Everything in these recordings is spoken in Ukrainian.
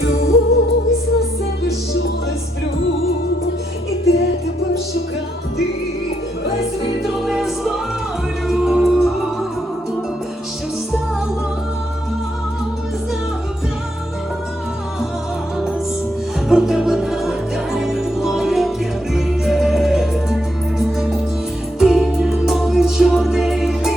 You.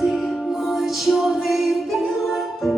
Ти мой чорний білий,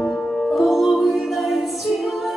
половина і свіла.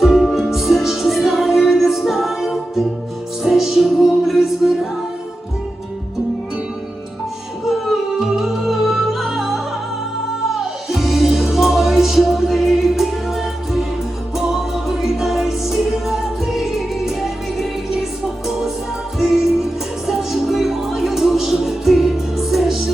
Ти все, що знаю, не знаю, ти все, що гублю, збираю.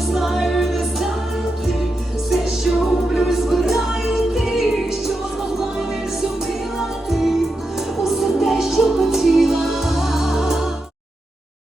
desire